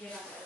llega.